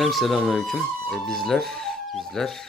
Efendim selamünaleyküm. E, bizler bizler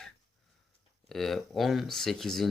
e, 18.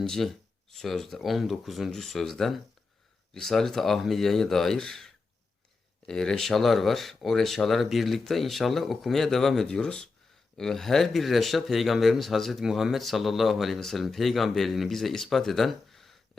sözde 19. sözden Risalet-i Ahmediye'ye dair e, reşalar var. O reşaları birlikte inşallah okumaya devam ediyoruz. E, her bir reşa Peygamberimiz Hazreti Muhammed sallallahu aleyhi ve sellem peygamberliğini bize ispat eden,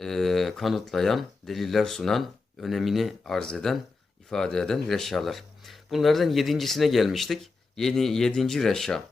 e, kanıtlayan, deliller sunan, önemini arz eden, ifade eden reşalar. Bunlardan yedincisine gelmiştik. Yedi, yedinci reşa.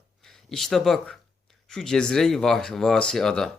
İşte bak şu Cezre-i Va- Vasia'da,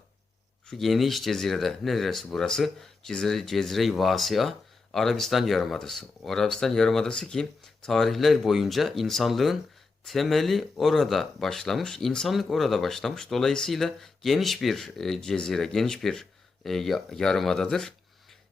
şu geniş cezirede, neresi burası? Cezre, Cezre-i Vasia, Arabistan Yarımadası. Arabistan Yarımadası ki tarihler boyunca insanlığın temeli orada başlamış, insanlık orada başlamış. Dolayısıyla geniş bir e, cezire, geniş bir e, ya- yarımadadır.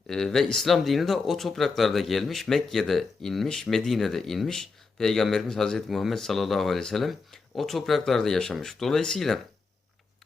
E, ve İslam dini de o topraklarda gelmiş. Mekke'de inmiş, Medine'de inmiş. Peygamberimiz Hazreti Muhammed sallallahu aleyhi ve sellem o topraklarda yaşamış. Dolayısıyla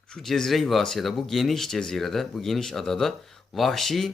şu Cezire-i Vasiye'de, bu geniş cezirede, bu geniş adada vahşi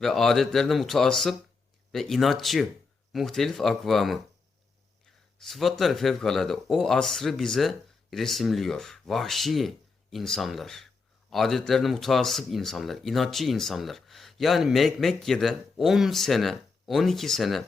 ve adetlerine mutaassıp ve inatçı muhtelif akvamı Sıfatları fevkalade o asrı bize resimliyor. Vahşi insanlar, adetlerine mutaassıp insanlar, inatçı insanlar. Yani Mek Mekke'de 10 sene, 12 sene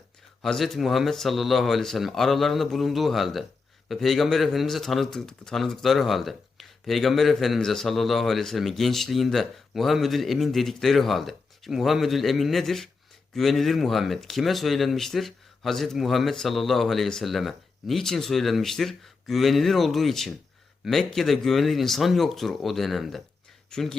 Hz. Muhammed sallallahu aleyhi ve sellem aralarında bulunduğu halde ve Peygamber Efendimiz'e tanıdık, tanıdıkları halde Peygamber Efendimiz'e sallallahu aleyhi ve sellem'in gençliğinde Muhammedül Emin dedikleri halde. Şimdi Muhammedül Emin nedir? Güvenilir Muhammed. Kime söylenmiştir? Hz. Muhammed sallallahu aleyhi ve selleme. Niçin söylenmiştir? Güvenilir olduğu için. Mekke'de güvenilir insan yoktur o dönemde. Çünkü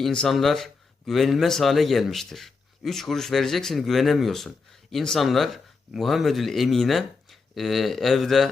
insanlar güvenilmez hale gelmiştir. Üç kuruş vereceksin güvenemiyorsun. İnsanlar Muhammedül Emin'e e, evde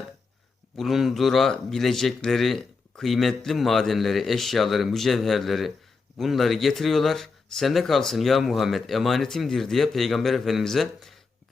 bulundurabilecekleri kıymetli madenleri, eşyaları, mücevherleri bunları getiriyorlar. Sende kalsın ya Muhammed emanetimdir diye Peygamber Efendimiz'e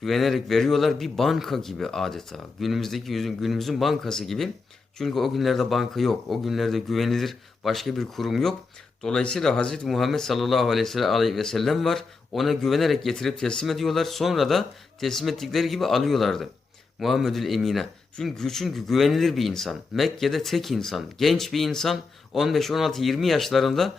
güvenerek veriyorlar. Bir banka gibi adeta. Günümüzdeki günümüzün bankası gibi. Çünkü o günlerde banka yok. O günlerde güvenilir başka bir kurum yok. Dolayısıyla Hz. Muhammed sallallahu aleyhi ve sellem var. Ona güvenerek getirip teslim ediyorlar. Sonra da teslim ettikleri gibi alıyorlardı. Muhammedül Emine. Çünkü, çünkü güvenilir bir insan. Mekke'de tek insan. Genç bir insan. 15, 16, 20 yaşlarında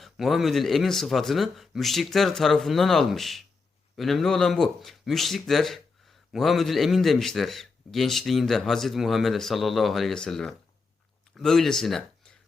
Muhammedül Emin sıfatını müşrikler tarafından almış. Önemli olan bu. Müşrikler Muhammedül Emin demişler gençliğinde Hazreti Muhammed'e sallallahu aleyhi ve selleme. Böylesine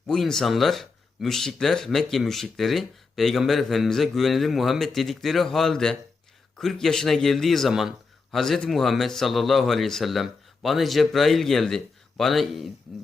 bu insanlar müşrikler, Mekke müşrikleri Peygamber Efendimiz'e güvenilir Muhammed dedikleri halde 40 yaşına geldiği zaman Hazreti Muhammed sallallahu aleyhi ve sellem bana Cebrail geldi. Bana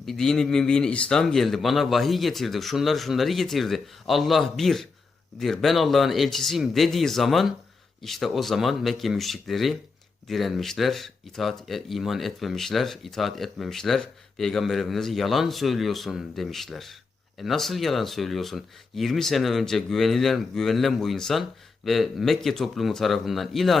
dini mübini İslam geldi. Bana vahiy getirdi. Şunları şunları getirdi. Allah birdir. Ben Allah'ın elçisiyim dediği zaman işte o zaman Mekke müşrikleri direnmişler, itaat e, iman etmemişler, itaat etmemişler. Peygamber Efendimiz'e yalan söylüyorsun demişler. E nasıl yalan söylüyorsun? 20 sene önce güvenilen güvenilen bu insan ve Mekke toplumu tarafından ila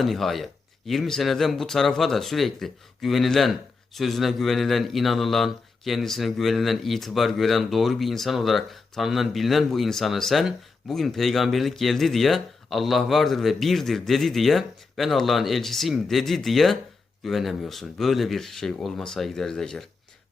nihaya 20 seneden bu tarafa da sürekli güvenilen, sözüne güvenilen, inanılan, kendisine güvenilen, itibar gören doğru bir insan olarak tanınan, bilinen bu insana sen bugün peygamberlik geldi diye Allah vardır ve birdir dedi diye ben Allah'ın elçisiyim dedi diye güvenemiyorsun. Böyle bir şey olmasaydı dereceler.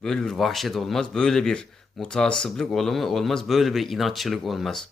Böyle bir vahşet olmaz. Böyle bir mutaassıplık olmaz. Böyle bir inatçılık olmaz.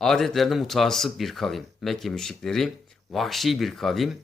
Adetlerinde mutaassıp bir kavim. Mekke müşrikleri vahşi bir kavim.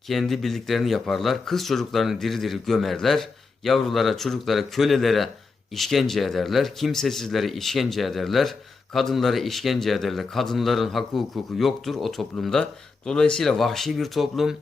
Kendi bildiklerini yaparlar. Kız çocuklarını diri diri gömerler. Yavrulara, çocuklara, kölelere işkence ederler. Kimsesizleri işkence ederler. Kadınları işkence ederler. Kadınların hakkı hukuku yoktur o toplumda. Dolayısıyla vahşi bir toplum.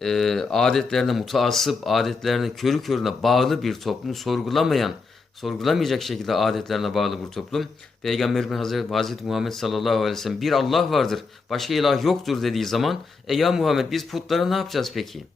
E, adetlerine mutaassıp, adetlerine körü körüne bağlı bir toplum. Sorgulamayan, sorgulamayacak şekilde adetlerine bağlı bir toplum. Peygamberimiz Hazreti, Hazreti Muhammed sallallahu aleyhi ve sellem bir Allah vardır, başka ilah yoktur dediği zaman e ya Muhammed biz putlara ne yapacağız peki?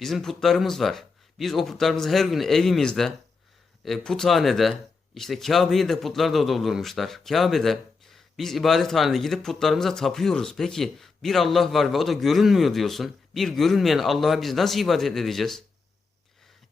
Bizim putlarımız var. Biz o putlarımızı her gün evimizde, e, puthanede, işte Kabe'yi de putlarla doldurmuşlar. Kabe'de biz ibadethanede gidip putlarımıza tapıyoruz. Peki bir Allah var ve o da görünmüyor diyorsun. Bir görünmeyen Allah'a biz nasıl ibadet edeceğiz?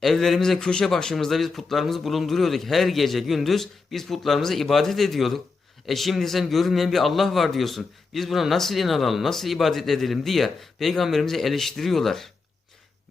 Evlerimize köşe başımızda biz putlarımızı bulunduruyorduk. Her gece gündüz biz putlarımıza ibadet ediyorduk. E şimdi sen görünmeyen bir Allah var diyorsun. Biz buna nasıl inanalım, nasıl ibadet edelim diye peygamberimizi eleştiriyorlar.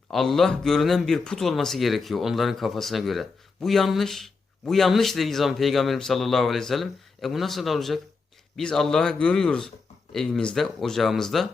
Allah görünen bir put olması gerekiyor onların kafasına göre. Bu yanlış. Bu yanlış dediği zaman Peygamberimiz sallallahu aleyhi ve sellem e bu nasıl olacak? Biz Allah'ı görüyoruz evimizde, ocağımızda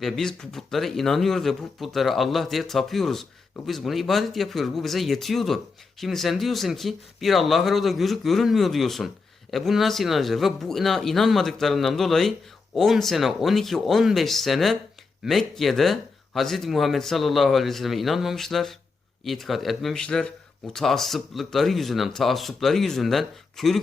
ve biz bu putlara inanıyoruz ve bu putlara Allah diye tapıyoruz. Ve biz buna ibadet yapıyoruz. Bu bize yetiyordu. Şimdi sen diyorsun ki bir Allah var o da gözük görünmüyor diyorsun. E bunu nasıl inanacağız? Ve bu ina- inanmadıklarından dolayı 10 sene, 12, 15 sene Mekke'de Hz. Muhammed sallallahu aleyhi ve selleme inanmamışlar, itikat etmemişler. Bu taassıplıkları yüzünden, taassupları yüzünden, körü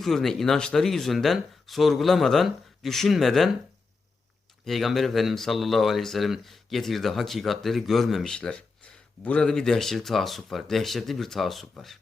körüne inançları yüzünden sorgulamadan, düşünmeden Peygamber Efendimiz sallallahu aleyhi ve sellem'in getirdiği hakikatleri görmemişler. Burada bir dehşetli taassup var. Dehşetli bir taassup var.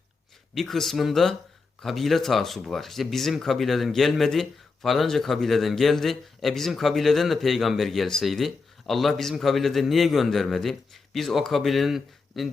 Bir kısmında kabile taassubu var. İşte bizim kabileden gelmedi, falanca kabileden geldi. E bizim kabileden de peygamber gelseydi. Allah bizim kabileden niye göndermedi? Biz o kabilenin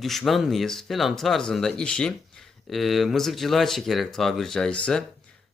düşman mıyız? Falan tarzında işi e, mızıkçılığa çekerek tabir caizse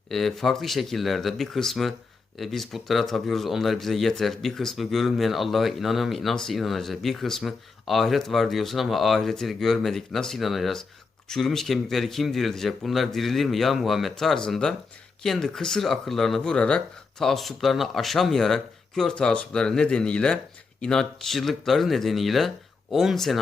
e, farklı şekillerde bir kısmı e, biz putlara tapıyoruz onlar bize yeter. Bir kısmı görünmeyen Allah'a inanamıyor. Nasıl inanacağız? Bir kısmı ahiret var diyorsun ama ahireti görmedik. Nasıl inanacağız? Çürümüş kemikleri kim diriltecek? Bunlar dirilir mi ya Muhammed tarzında kendi kısır akıllarına vurarak taassuplarını aşamayarak kör taassupları nedeniyle inatçılıkları nedeniyle 10 sene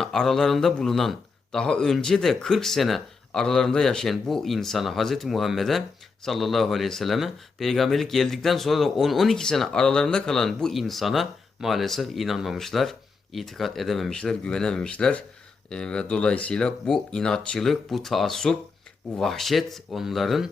aralarında bulunan daha önce de 40 sene aralarında yaşayan bu insana Hz. Muhammed'e sallallahu aleyhi ve selleme peygamberlik geldikten sonra da 10-12 sene aralarında kalan bu insana maalesef inanmamışlar, itikat edememişler, güvenememişler. Ee, ve dolayısıyla bu inatçılık, bu taassup, bu vahşet onların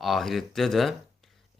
ahirette de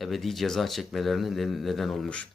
ebedi ceza çekmelerine neden olmuş.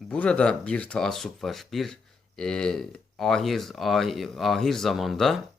Burada bir taassup var. Bir e, ahir, ahir, ahir zamanda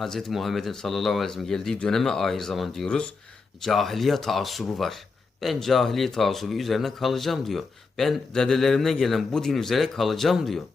Hz. Muhammed'in sallallahu aleyhi ve sellem geldiği döneme ahir zaman diyoruz. Cahiliye taassubu var. Ben cahiliye taassubu üzerine kalacağım diyor. Ben dedelerimden gelen bu din üzere kalacağım diyor.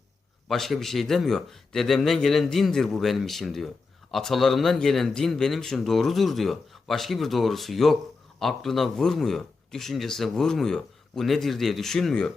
Başka bir şey demiyor. Dedemden gelen dindir bu benim için diyor. Atalarımdan gelen din benim için doğrudur diyor. Başka bir doğrusu yok. Aklına vurmuyor. Düşüncesine vurmuyor. Bu nedir diye düşünmüyor.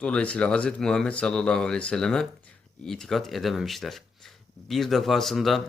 Dolayısıyla Hz. Muhammed sallallahu aleyhi ve selleme itikat edememişler. Bir defasında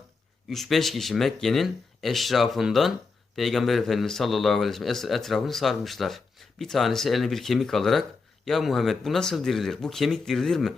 3-5 kişi Mekke'nin eşrafından Peygamber Efendimiz sallallahu aleyhi ve sellem etrafını sarmışlar. Bir tanesi eline bir kemik alarak ya Muhammed bu nasıl dirilir? Bu kemik dirilir mi?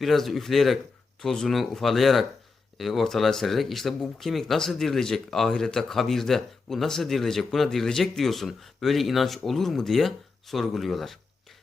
Biraz da üfleyerek tozunu ufalayarak e, ortalığa sererek işte bu, bu kemik nasıl dirilecek ahirette kabirde bu nasıl dirilecek buna dirilecek diyorsun böyle inanç olur mu diye sorguluyorlar.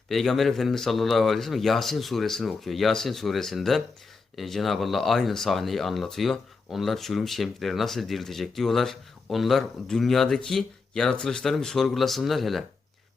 Peygamber Efendimiz sallallahu aleyhi ve sellem Yasin suresini okuyor. Yasin suresinde e, Cenab-ı Allah aynı sahneyi anlatıyor. Onlar çürümüş kemikleri nasıl diriltecek diyorlar. Onlar dünyadaki yaratılışlarını bir sorgulasınlar hele.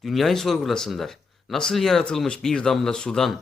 Dünyayı sorgulasınlar. Nasıl yaratılmış bir damla sudan?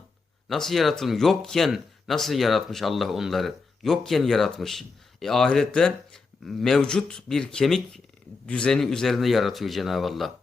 Nasıl yaratılmış? Yokken nasıl yaratmış Allah onları? Yokken yaratmış. E, ahirette mevcut bir kemik düzeni üzerinde yaratıyor Cenab-ı Allah.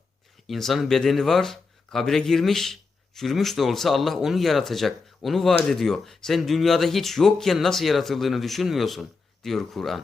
İnsanın bedeni var, kabire girmiş, çürümüş de olsa Allah onu yaratacak. Onu vaat ediyor. Sen dünyada hiç yokken nasıl yaratıldığını düşünmüyorsun diyor Kur'an.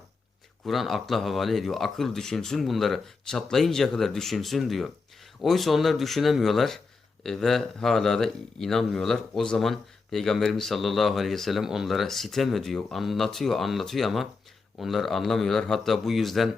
Kur'an akla havale ediyor. Akıl düşünsün bunları. Çatlayıncaya kadar düşünsün diyor. Oysa onlar düşünemiyorlar e, ve hala da inanmıyorlar. O zaman Peygamberimiz sallallahu aleyhi ve sellem onlara sitem ediyor. Anlatıyor, anlatıyor ama onlar anlamıyorlar. Hatta bu yüzden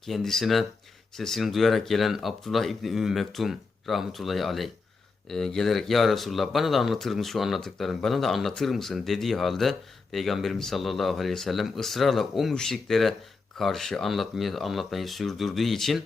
kendisine sesini duyarak gelen Abdullah İbni Ümmü Mektum rahmetullahi aleyh e, gelerek ya Resulullah bana da anlatır mısın şu anlattıklarını bana da anlatır mısın dediği halde Peygamberimiz sallallahu aleyhi ve sellem ısrarla o müşriklere karşı anlatmayı, anlatmayı sürdürdüğü için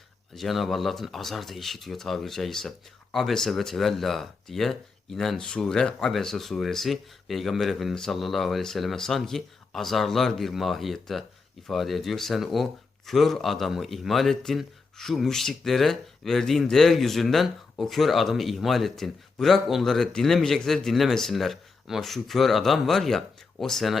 Cenab-ı Allah'ın azar da işitiyor tabiri caizse. Abese ve tevella diye inen sure Abese suresi Peygamber Efendimiz sallallahu aleyhi ve selleme sanki azarlar bir mahiyette ifade ediyor. Sen o kör adamı ihmal ettin. Şu müşriklere verdiğin değer yüzünden o kör adamı ihmal ettin. Bırak onları dinlemeyecekleri dinlemesinler. Ama şu kör adam var ya o sana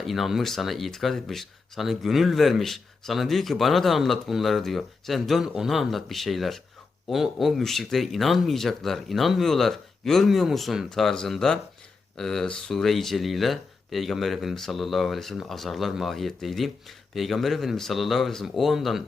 inanmış, sana itikat etmiş, sana gönül vermiş. Sana diyor ki bana da anlat bunları diyor. Sen dön ona anlat bir şeyler. O, o müşrikler inanmayacaklar, inanmıyorlar. Görmüyor musun tarzında e, sure-i celile Peygamber Efendimiz sallallahu aleyhi ve sellem azarlar mahiyetteydi. Peygamber Efendimiz sallallahu aleyhi ve sellem o andan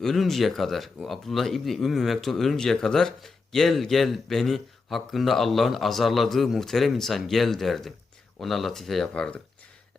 ölünceye kadar, Abdullah İbni Ümmü Mektum ölünceye kadar gel gel beni hakkında Allah'ın azarladığı muhterem insan gel derdi. Ona latife yapardı.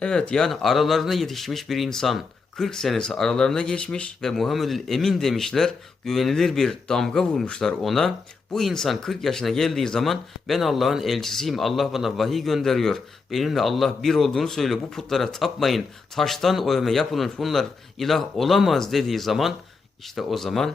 Evet yani aralarına yetişmiş bir insan 40 senesi aralarına geçmiş ve Muhammedül Emin demişler. Güvenilir bir damga vurmuşlar ona. Bu insan 40 yaşına geldiği zaman ben Allah'ın elçisiyim. Allah bana vahiy gönderiyor. Benimle Allah bir olduğunu söylüyor. Bu putlara tapmayın. Taştan oyma yapılmış bunlar ilah olamaz dediği zaman işte o zaman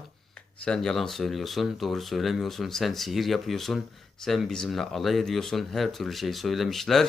sen yalan söylüyorsun, doğru söylemiyorsun, sen sihir yapıyorsun, sen bizimle alay ediyorsun, her türlü şey söylemişler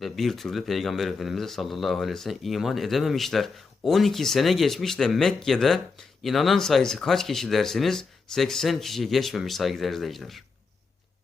ve bir türlü Peygamber Efendimiz'e sallallahu aleyhi ve sellem iman edememişler. 12 sene geçmiş de Mekke'de inanan sayısı kaç kişi dersiniz? 80 kişi geçmemiş saygıdeğer izleyiciler.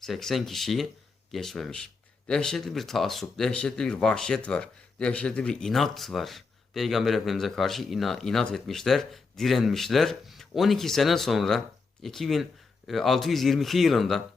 80 kişiyi geçmemiş. Dehşetli bir taassup, dehşetli bir vahşet var. Dehşetli bir inat var. Peygamber Efendimiz'e karşı ina- inat etmişler, direnmişler. 12 sene sonra 2622 yılında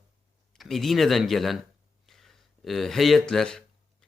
Medine'den gelen e, heyetler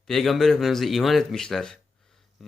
Peygamber Efendimiz'e iman etmişler.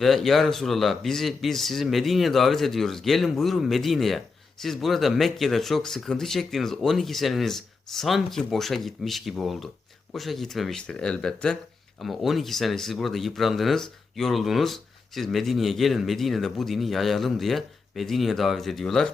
Ve ya Resulallah bizi biz sizi Medine'ye davet ediyoruz. Gelin buyurun Medine'ye. Siz burada Mekke'de çok sıkıntı çektiğiniz 12 seneniz sanki boşa gitmiş gibi oldu. Boşa gitmemiştir elbette. Ama 12 sene siz burada yıprandınız, yoruldunuz. Siz Medine'ye gelin, Medine'de bu dini yayalım diye Medine'ye davet ediyorlar.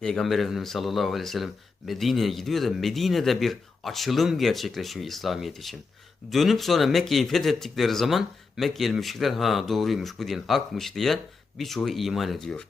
Peygamber Efendimiz sallallahu aleyhi ve sellem Medine'ye gidiyor da Medine'de bir açılım gerçekleşiyor İslamiyet için. Dönüp sonra Mekke'yi fethettikleri zaman Mekkeli müşrikler ha doğruymuş bu din hakmış diye birçoğu iman ediyor.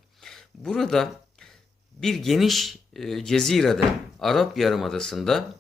Burada bir geniş e, cezirede Arap Yarımadası'nda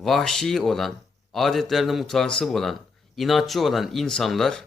vahşi olan, adetlerine mutasip olan, inatçı olan insanlar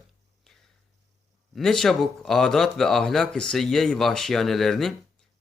ne çabuk adat ve ahlak-ı seyyiye vahşiyanelerini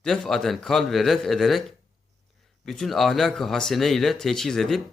defaten kal ve ref ederek bütün ahlak-ı hasene ile teçhiz edip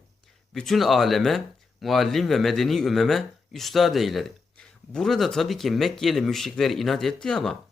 bütün aleme, muallim ve medeni ümeme üstad eyledi. Burada tabii ki Mekkeli müşrikler inat etti ama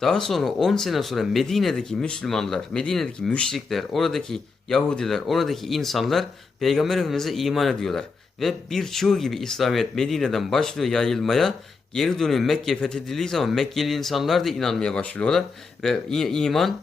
daha sonra 10 sene sonra Medine'deki Müslümanlar, Medine'deki müşrikler, oradaki Yahudiler, oradaki insanlar Peygamber Efendimiz'e iman ediyorlar. Ve bir çığ gibi İslamiyet Medine'den başlıyor yayılmaya. Geri dönüyor Mekke fethedildiği zaman Mekkeli insanlar da inanmaya başlıyorlar. Ve iman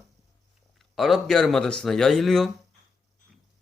Arap Yarımadası'na yayılıyor.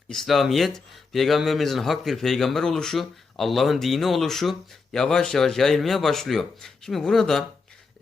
İslamiyet, Peygamberimizin hak bir peygamber oluşu, Allah'ın dini oluşu yavaş yavaş yayılmaya başlıyor. Şimdi burada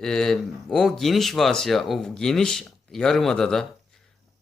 e, o geniş vasıya, o geniş yarımadada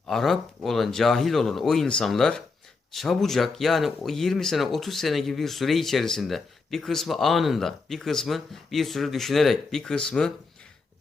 Arap olan, cahil olan o insanlar çabucak yani o 20 sene 30 sene gibi bir süre içerisinde bir kısmı anında, bir kısmı bir süre düşünerek, bir kısmı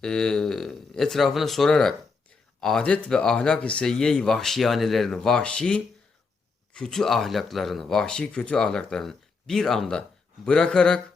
e, etrafına sorarak adet ve ahlak-ı seyyiye vahşiyanelerini, vahşi kötü ahlaklarını, vahşi kötü ahlaklarını bir anda bırakarak,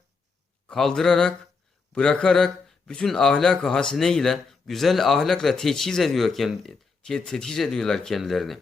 kaldırarak, bırakarak bütün ahlak-ı hasene ile güzel ahlakla teçhiz ediyor teçhiz ediyorlar kendilerini.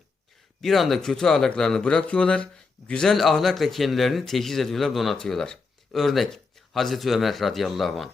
Bir anda kötü ahlaklarını bırakıyorlar, güzel ahlakla kendilerini teçhiz ediyorlar, donatıyorlar. Örnek Hazreti Ömer radıyallahu anh.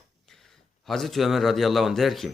Hazreti Ömer radıyallahu anh der ki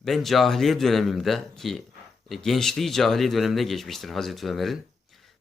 ben cahiliye dönemimde ki e, gençliği cahiliye döneminde geçmiştir Hazreti Ömer'in.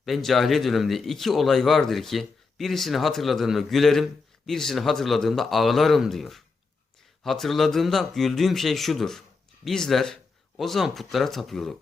Ben cahiliye döneminde iki olay vardır ki birisini hatırladığımda gülerim, birisini hatırladığımda ağlarım diyor. Hatırladığımda güldüğüm şey şudur. Bizler o zaman putlara tapıyorduk.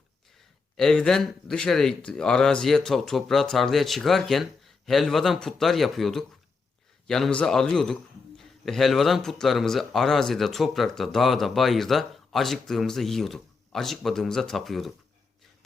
Evden dışarı araziye, to- toprağa, tarlaya çıkarken helvadan putlar yapıyorduk. Yanımıza alıyorduk ve helvadan putlarımızı arazide, toprakta, dağda, bayırda acıktığımızda yiyorduk. Acıkmadığımızda tapıyorduk.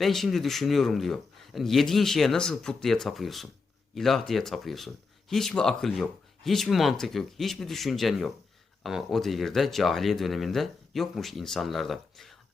Ben şimdi düşünüyorum diyor. Yani yediğin şeye nasıl put diye tapıyorsun? İlah diye tapıyorsun. Hiç mi akıl yok? Hiç mi mantık yok? Hiç mi düşüncen yok? Ama o devirde cahiliye döneminde yokmuş insanlarda.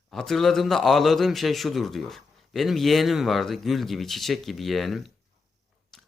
Hatırladığımda ağladığım şey şudur diyor. Benim yeğenim vardı gül gibi çiçek gibi yeğenim.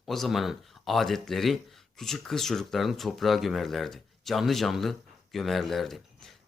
O zamanın adetleri küçük kız çocuklarını toprağa gömerlerdi. Canlı canlı gömerlerdi.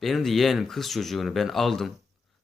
Benim de yeğenim kız çocuğunu ben aldım.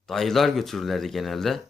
Dayılar götürürlerdi genelde.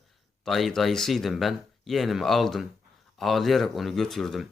Dayı dayısıydım ben. Yeğenimi aldım. Ağlayarak onu götürdüm.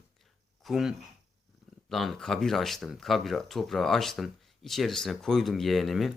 Kumdan kabir açtım. Kabir toprağı açtım. İçerisine koydum yeğenimi.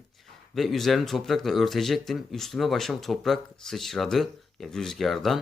Ve üzerini toprakla örtecektim. Üstüme başıma toprak sıçradı ya rüzgardan.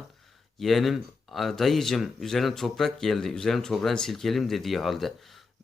Yeğenim "Aa, dayıcım üzerine toprak geldi. Üzerine toprağını silkelim dediği halde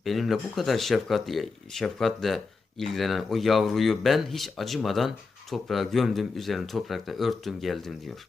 benimle bu kadar şefkatli, şefkatle ilgilenen o yavruyu ben hiç acımadan toprağa gömdüm. Üzerine toprakla örttüm geldim diyor.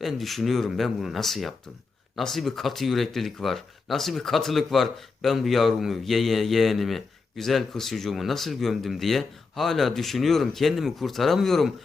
Ben düşünüyorum ben bunu nasıl yaptım? Nasıl bir katı yüreklilik var? Nasıl bir katılık var? Ben bu yavrumu, ye- ye- yeğenimi güzel kız çocuğumu nasıl gömdüm diye hala düşünüyorum. Kendimi kurtaramıyorum.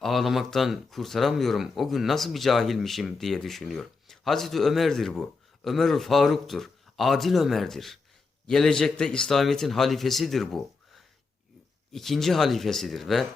Ağlamaktan kurtaramıyorum. O gün nasıl bir cahilmişim diye düşünüyor. Hazreti Ömer'dir bu. Ömerül Faruk'tur. Adil Ömer'dir. Gelecekte İslamiyet'in halifesidir bu. İkinci halifesidir ve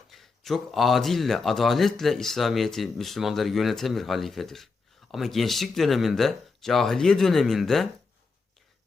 çok adille, adaletle İslamiyet'i, Müslümanları yöneten bir halifedir. Ama gençlik döneminde, cahiliye döneminde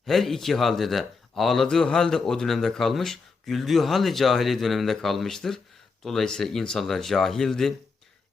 her iki halde de ağladığı halde o dönemde kalmış, güldüğü halde cahiliye döneminde kalmıştır. Dolayısıyla insanlar cahildi.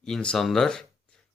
İnsanlar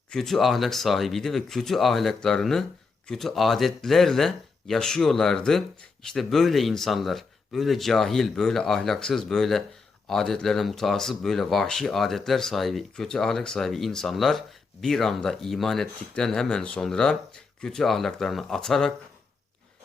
kötü ahlak sahibiydi ve kötü ahlaklarını kötü adetlerle yaşıyorlardı. İşte böyle insanlar, böyle cahil, böyle ahlaksız, böyle adetlerine mutasip, böyle vahşi adetler sahibi, kötü ahlak sahibi insanlar bir anda iman ettikten hemen sonra kötü ahlaklarını atarak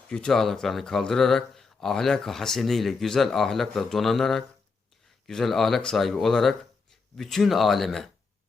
kötü ahlaklarını kaldırarak ahlak hasene ile güzel ahlakla donanarak güzel ahlak sahibi olarak bütün aleme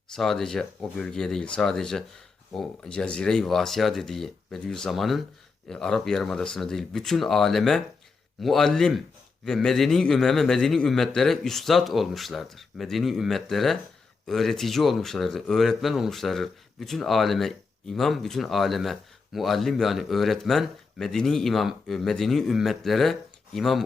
sadece o bölgeye değil sadece o cezire-i vasıya dediği Bediüzzaman'ın e, Arap Yarımadası'na değil bütün aleme muallim ve medeni ümmeme medeni ümmetlere üstad olmuşlardır. Medeni ümmetlere öğretici olmuşlardır. Öğretmen olmuşlardır. Bütün aleme imam, bütün aleme muallim yani öğretmen, medeni imam, medeni ümmetlere imam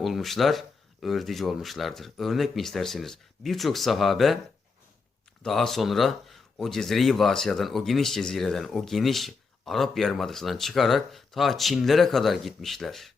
olmuşlar, öğretici olmuşlardır. Örnek mi istersiniz? Birçok sahabe daha sonra o Cezire-i o geniş cezireden, o geniş Arap Yarımadası'ndan çıkarak ta Çinlere kadar gitmişler.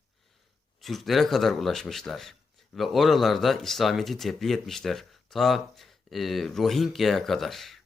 Türklere kadar ulaşmışlar. Ve oralarda İslamiyet'i tebliğ etmişler. Ta e, Rohingya'ya kadar,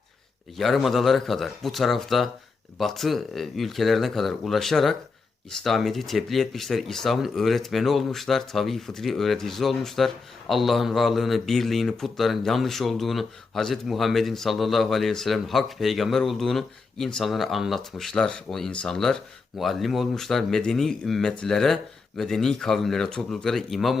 yarımadalara kadar, bu tarafta Batı e, ülkelerine kadar ulaşarak İslamiyet'i tebliğ etmişler. İslam'ın öğretmeni olmuşlar. Tabi fıtri öğreticisi olmuşlar. Allah'ın varlığını, birliğini, putların yanlış olduğunu, Hz. Muhammed'in sallallahu aleyhi ve sellem hak peygamber olduğunu insanlara anlatmışlar. O insanlar muallim olmuşlar. Medeni ümmetlere, medeni kavimlere, topluluklara imam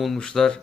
olmuşlar.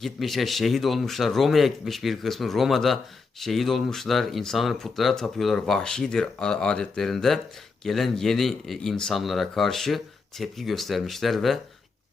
Gitmişe şehit olmuşlar. Roma'ya gitmiş bir kısmı. Roma'da şehit olmuşlar. İnsanlar putlara tapıyorlar. Vahşidir adetlerinde. Gelen yeni insanlara karşı tepki göstermişler ve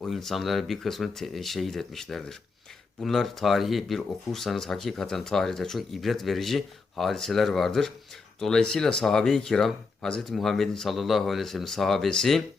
o insanlara bir kısmını te- şehit etmişlerdir. Bunlar tarihi bir okursanız hakikaten tarihte çok ibret verici hadiseler vardır. Dolayısıyla sahabe-i kiram Hz. Muhammed'in sallallahu aleyhi ve sellem sahabesi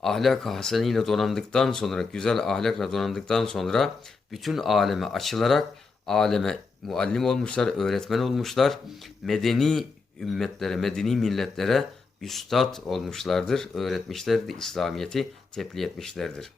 ahlak haseniyle donandıktan sonra, güzel ahlakla donandıktan sonra bütün aleme açılarak aleme muallim olmuşlar, öğretmen olmuşlar. Medeni ümmetlere, medeni milletlere üstad olmuşlardır, öğretmişlerdir, İslamiyet'i tebliğ etmişlerdir.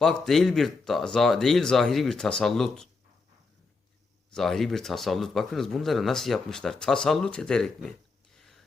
Bak değil bir değil zahiri bir tasallut. Zahiri bir tasallut. Bakınız bunları nasıl yapmışlar? Tasallut ederek mi?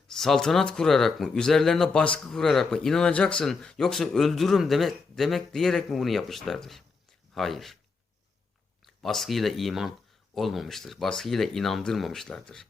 Saltanat kurarak mı? Üzerlerine baskı kurarak mı? İnanacaksın yoksa öldürürüm demek, demek diyerek mi bunu yapmışlardır? Hayır. Baskıyla iman olmamıştır. Baskıyla inandırmamışlardır.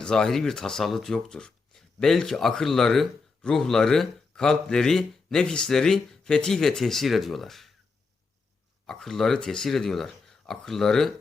Zahiri bir tasallut yoktur. Belki akılları, ruhları, kalpleri, nefisleri fetih ve tesir ediyorlar. Akılları tesir ediyorlar. Akılları,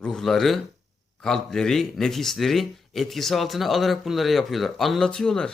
ruhları, kalpleri, nefisleri etkisi altına alarak bunları yapıyorlar. Anlatıyorlar.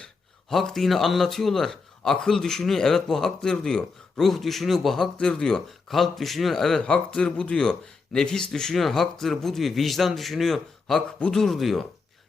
Hak dini anlatıyorlar. Akıl düşünüyor, evet bu haktır diyor. Ruh düşünüyor, bu haktır diyor. Kalp düşünüyor, evet haktır bu diyor. Nefis düşünüyor, haktır bu diyor. Vicdan düşünüyor, hak budur diyor.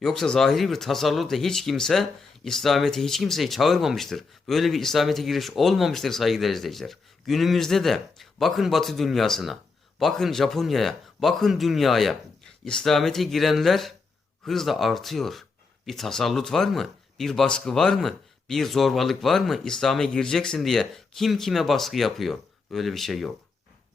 Yoksa zahiri bir tasarrufta hiç kimse İslamiyet'e hiç kimseyi çağırmamıştır. Böyle bir İslamiyet'e giriş olmamıştır saygıdeğer izleyiciler. Günümüzde de bakın Batı dünyasına, bakın Japonya'ya, bakın dünyaya. İslamiyet'e girenler hızla artıyor. Bir tasallut var mı? Bir baskı var mı? Bir zorbalık var mı? İslam'a gireceksin diye kim kime baskı yapıyor? Böyle bir şey yok.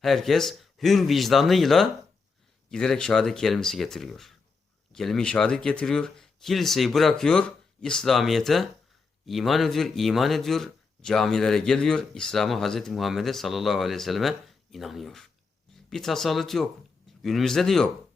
Herkes hür vicdanıyla giderek şehadet kelimesi getiriyor. Kelime-i şehadet getiriyor. Kiliseyi bırakıyor. İslamiyet'e iman ediyor, iman ediyor. Camilere geliyor. İslam'a Hz. Muhammed'e sallallahu aleyhi ve selleme inanıyor. Bir tasallut yok. Günümüzde de yok.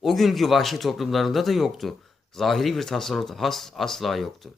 O günkü vahşi toplumlarında da yoktu. Zahiri bir tasallut has, asla yoktu.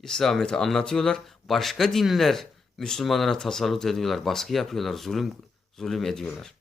İslamiyet'i anlatıyorlar. Başka dinler Müslümanlara tasallut ediyorlar. Baskı yapıyorlar. Zulüm, zulüm ediyorlar.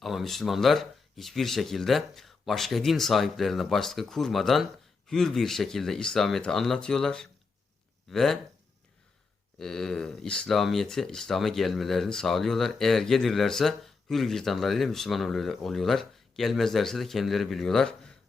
Ama Müslümanlar hiçbir şekilde başka din sahiplerine baskı kurmadan hür bir şekilde İslamiyet'i anlatıyorlar ve e, İslamiyet'i İslam'a gelmelerini sağlıyorlar. Eğer gelirlerse hür vicdanlarıyla Müslüman oluyor- oluyorlar. Gelmezlerse de kendileri biliyorlar.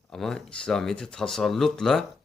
Ama İslamiyet'i tasallutla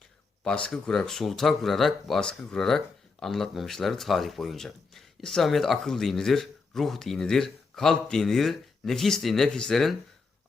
baskı kurarak, sulta kurarak, baskı kurarak anlatmamışları tarih boyunca. İslamiyet akıl dinidir, ruh dinidir, kalp dinidir, nefis dini, nefislerin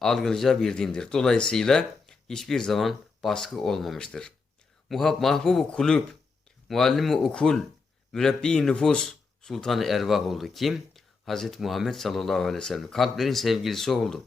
algılayacağı bir dindir. Dolayısıyla hiçbir zaman baskı olmamıştır. Muhab mahbubu kulüp, muallimu ukul, mürebbi nüfus, sultanı ervah oldu. Kim? Hz. Muhammed sallallahu aleyhi ve sellem. Kalplerin sevgilisi oldu.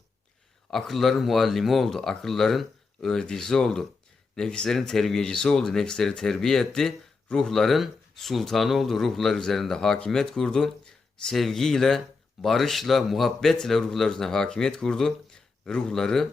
Akılların muallimi oldu. Akılların öğreticisi oldu. Nefislerin terbiyecisi oldu. Nefisleri terbiye etti. Ruhların sultanı oldu. Ruhlar üzerinde hakimiyet kurdu. Sevgiyle, barışla, muhabbetle ruhlar üzerine hakimiyet kurdu. Ruhları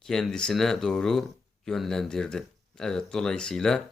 kendisine doğru yönlendirdi. Evet dolayısıyla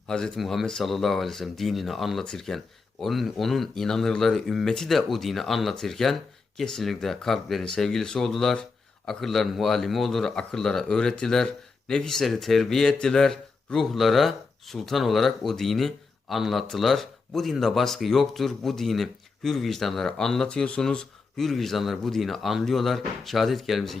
Hz. Muhammed sallallahu aleyhi ve sellem dinini anlatırken onun, onun inanırları ümmeti de o dini anlatırken kesinlikle kalplerin sevgilisi oldular. Akılların muallimi oldular. Akıllara öğrettiler. Nefisleri terbiye ettiler. Ruhlara sultan olarak o dini anlattılar. Bu dinde baskı yoktur. Bu dini hür vicdanlara anlatıyorsunuz. Hür vicdanlar bu dini anlıyorlar. Şehadet kelimesi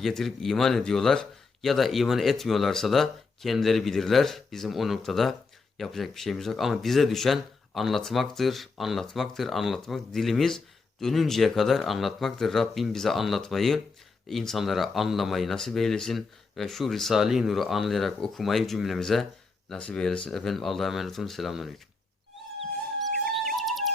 getirip iman ediyorlar. Ya da iman etmiyorlarsa da kendileri bilirler. Bizim o noktada yapacak bir şeyimiz yok. Ama bize düşen anlatmaktır, anlatmaktır, anlatmak. Dilimiz dönünceye kadar anlatmaktır. Rabbim bize anlatmayı, insanlara anlamayı nasip eylesin. Ve şu Risale-i Nur'u anlayarak okumayı cümlemize nasip eylesin. Efendim Allah'a emanet olun. Selamünaleyküm.